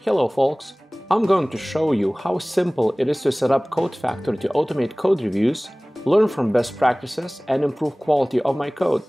Hello folks! I'm going to show you how simple it is to set up CodeFactor to automate code reviews, learn from best practices, and improve quality of my code.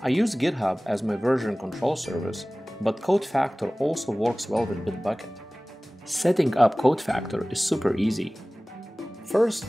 I use GitHub as my version control service, but CodeFactor also works well with Bitbucket. Setting up CodeFactor is super easy. First,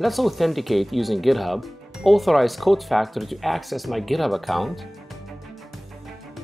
let's authenticate using GitHub, authorize CodeFactor to access my GitHub account,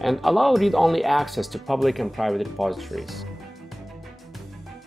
and allow read-only access to public and private repositories.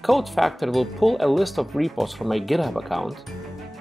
CodeFactor will pull a list of repos from my GitHub account.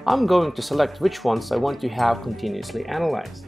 I'm going to select which ones I want to have continuously analyzed.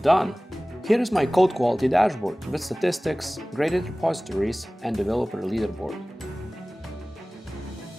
Done! Here is my code quality dashboard with statistics, graded repositories, and developer leaderboard.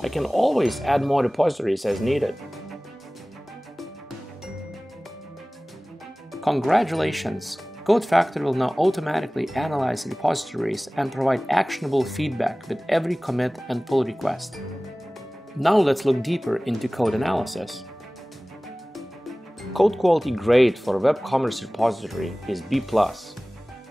I can always add more repositories as needed. Congratulations! CodeFactor will now automatically analyze repositories and provide actionable feedback with every commit and pull request. Now let's look deeper into code analysis. Code quality grade for a web commerce repository is B+.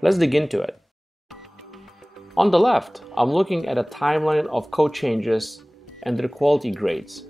Let's dig into it. On the left, I'm looking at a timeline of code changes and their quality grades.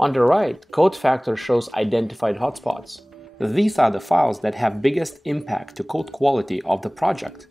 On the right, CodeFactor shows identified hotspots. These are the files that have biggest impact to code quality of the project.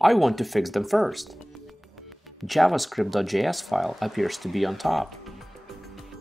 I want to fix them first. JavaScript.js file appears to be on top.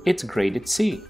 It's graded C.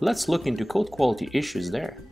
Let's look into code quality issues there.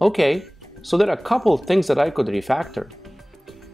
Okay, so there are a couple things that I could refactor.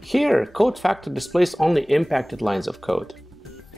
Here, CodeFactor displays only impacted lines of code,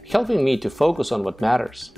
helping me to focus on what matters.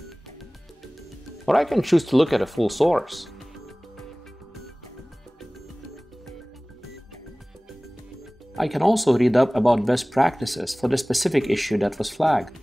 Or I can choose to look at a full source. I can also read up about best practices for the specific issue that was flagged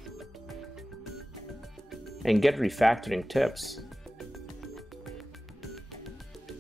and get refactoring tips.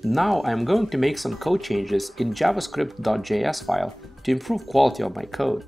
Now I'm going to make some code changes in javascript.js file to improve quality of my code.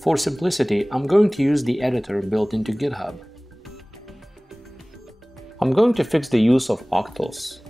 For simplicity, I'm going to use the editor built into GitHub. I'm going to fix the use of octals.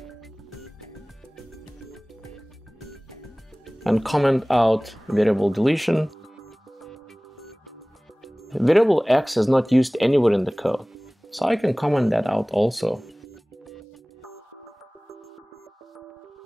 And comment out variable deletion. Variable x is not used anywhere in the code, so I can comment that out also.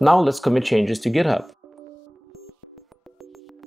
Now let's commit changes to GitHub.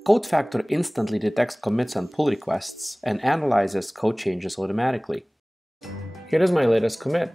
CodeFactor instantly detects commits and pull requests and analyzes code changes automatically. Here is my latest commit.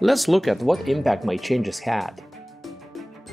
Let's look at what impact my changes had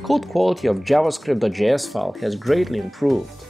code quality of javascript.js file has greatly improved.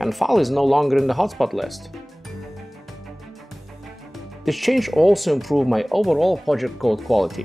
And file is no longer in the hotspot list. This change also improved my overall project code quality,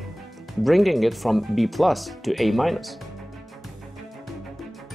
bringing it from B to A-.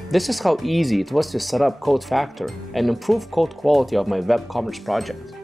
This is how easy it was to set up Code CodeFactor and improve code quality of my web commerce project.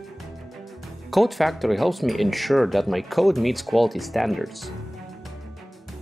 Code CodeFactor helps me ensure that my code meets quality standards.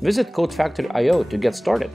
Visit CodeFactor.io to get started.